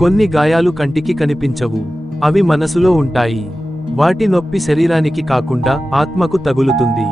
కొన్ని గాయాలు కంటికి కనిపించవు. అవి మనసులో ఉంటాయి. వాటి నొప్పి శరీరానికి కాకుండా ఆత్మకు తగులుతుంది.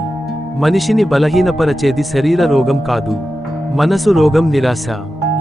మనిషిని బలహీనపరచేది శరీర రోగం కాదు. మనసు రోగం నిరాశ.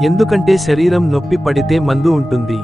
ఎందుకంటే శరీరం నొప్పి పడితే మందు ఉంటుంది.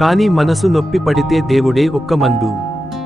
కానీ మనసు నొప్పి పడితే దేవుడే ఒక్క మందు.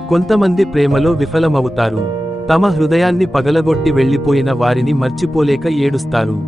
కొంతమంది ప్రేమలో విఫలమవుతారు. తమ హృదయాన్ని పగలగొట్టి వెళ్ళిపోయిన వారిని మర్చిపోలేక ఏడుస్తారు.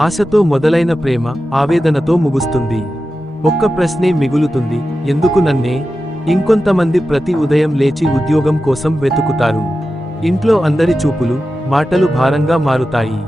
ఆశతో మొదలైన ప్రేమ ఆవేదనతో ముగుస్తుంది. ఒక్క ప్రశ్నే మిగులుతుంది. ఎందుకు నన్నే? ఇంకొంతమంది ప్రతి ఉదయం లేచి ఉద్యోగం కోసం వెతుకుతారు. ఇంట్లో అందరి చూపులు మాటలు భారంగా మారుతాయి.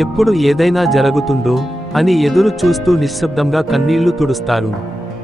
ఎప్పుడు ఏదైనా జరుగుతుందో అని ఎదురు చూస్తూ నిశ్శబ్దంగా కన్నీళ్ళు తుడుస్తారు.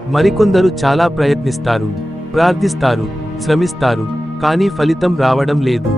మరికొందరు చాలా ప్రయత్నిస్తారు. ప్రార్థిస్తారు శ్రమిస్తారు కానీ ఫలితం రావడం లేదు.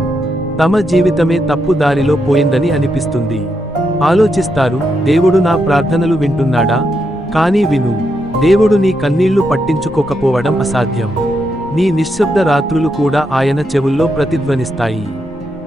తమ జీవితమే తప్పు దారిలో పోయిందని అనిపిస్తుంది. ఆలోచిస్తారు దేవుడు నా ప్రార్థనలు వింటున్నాడా? కానీ విను. దేవుడు నీ కన్నీళ్ళు పట్టించుకోకపోవడం అసాధ్యం. నీ నిశ్శబ్ద రాత్రులు కూడా ఆయన చెవుల్లో ప్రతిధ్వనిస్తాయి.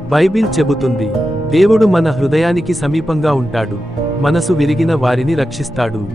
బైబిల్ చెబుతుంది దేవుడు మన హృదయానికి సమీపంగా ఉంటాడు మనసు విరిగిన వారిని రక్షిస్తాడు.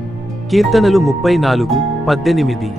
కీర్తనలు ముప్పై నాలుగు పద్దెనిమిది.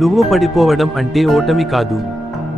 నువ్వు పడిపోవడం అంటే ఓటమి కాదు.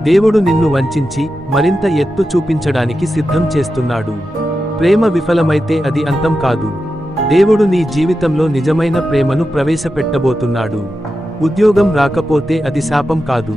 దేవుడు నిన్ను వంచించి మరింత ఎత్తు చూపించడానికి సిద్ధం చేస్తున్నాడు. ప్రేమ విఫలమైతే అది అంతం కాదు. దేవుడు నీ జీవితంలో నిజమైన ప్రేమను ప్రవేశపెట్టబోతున్నాడు. ఉద్యోగం రాకపోతే అది శాపం కాదు.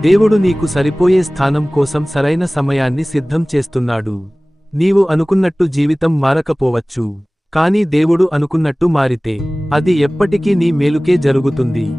దేవుడు నీకు సరిపోయే స్థానం కోసం సరైన సమయాన్ని సిద్ధం చేస్తున్నాడు. నీవు అనుకున్నట్టు జీవితం మారకపోవచ్చు. కానీ దేవుడు అనుకున్నట్టు మారితే అది ఎప్పటికీ నీ మేలుకే జరుగుతుంది.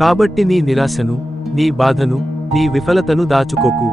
కాబట్టి నీ నిరాశను నీ బాధను నీ విఫలతను దాచుకోకు.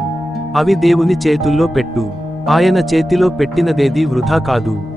అవి దేవుని చేతుల్లో పెట్టు. ఆయన చేతిలో పెట్టినదేది వృధా కాదు.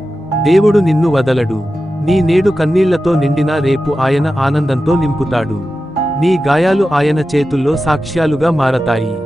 దేవుడు నిన్ను వదలడు. నీ నేడు కన్నీళ్ళతో నిండిన రేపు ఆయన ఆనందంతో నింపుతాడు. నీ గాయాలు ఆయన చేతుల్లో సాక్ష్యాలుగా మారతాయి.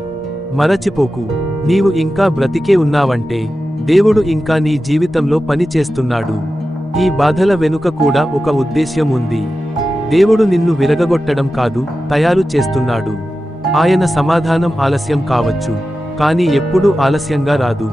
మరచిపోకు. నీవు ఇంకా బ్రతికే ఉన్నావంటే దేవుడు ఇంకా నీ జీవితంలో పని చేస్తున్నాడు. ఈ బాధల వెనుక కూడా ఒక ఉద్దేశ్యం ఉంది. దేవుడు నిన్ను విరగగొట్టడం కాదు తయారు చేస్తున్నాడు. ఆయన సమాధానం ఆలస్యం కావచ్చు కానీ ఎప్పుడూ ఆలస్యంగా రాదు.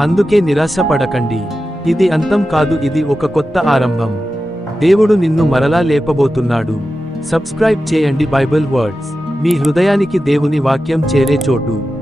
అందుకే నిరాశపడకండి. ఇది అంతం కాదు ఇది ఒక కొత్త ఆరంభం. దేవుడు నిన్ను మరలా లేపబోతున్నాడు. సబ్స్క్రైబ్ చేయండి బైబిల్ వర్డ్స్. మీ హృదయానికి దేవుని వాక్యం చేరే చోటు.